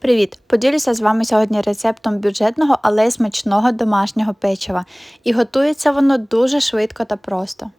Привіт! Поділюся з вами сьогодні рецептом бюджетного, але смачного домашнього печива. І готується воно дуже швидко та просто.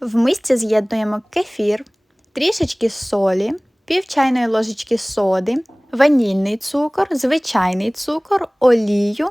В мисці з'єднуємо кефір, трішечки солі, пів чайної ложечки соди, ванільний цукор, звичайний цукор, олію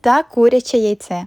та куряче яйце.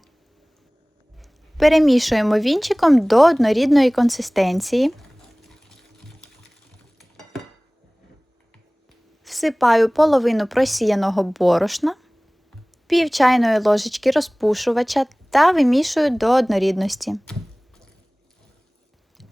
Перемішуємо вінчиком до однорідної консистенції. Всипаю половину просіяного борошна, пів чайної ложечки розпушувача та вимішую до однорідності.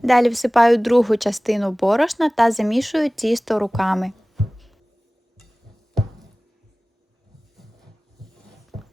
Далі всипаю другу частину борошна та замішую тісто руками.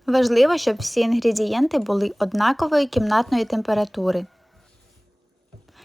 Важливо, щоб всі інгредієнти були однакової кімнатної температури.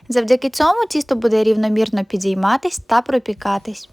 Завдяки цьому тісто буде рівномірно підійматись та пропікатись.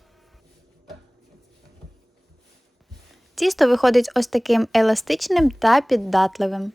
Тісто виходить ось таким еластичним та піддатливим.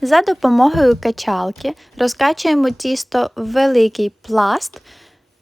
За допомогою качалки розкачуємо тісто в великий пласт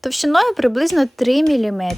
товщиною приблизно 3 мм.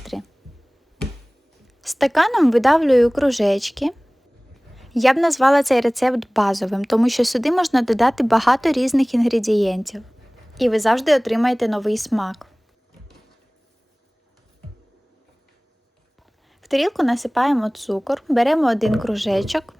Стаканом видавлюю кружечки. Я б назвала цей рецепт базовим, тому що сюди можна додати багато різних інгредієнтів. І ви завжди отримаєте новий смак. В тарілку насипаємо цукор, беремо один кружечок,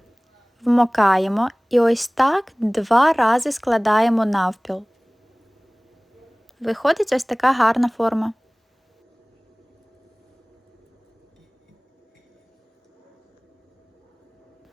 вмокаємо і ось так два рази складаємо навпіл. Виходить ось така гарна форма.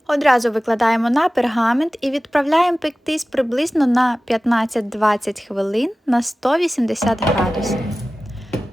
Одразу викладаємо на пергамент і відправляємо пектись приблизно на 15-20 хвилин на 180 градусів.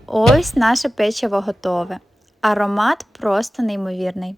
Ось наше печиво готове. Аромат просто неймовірний.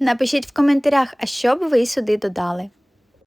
Напишіть в коментарях, а що б ви сюди додали.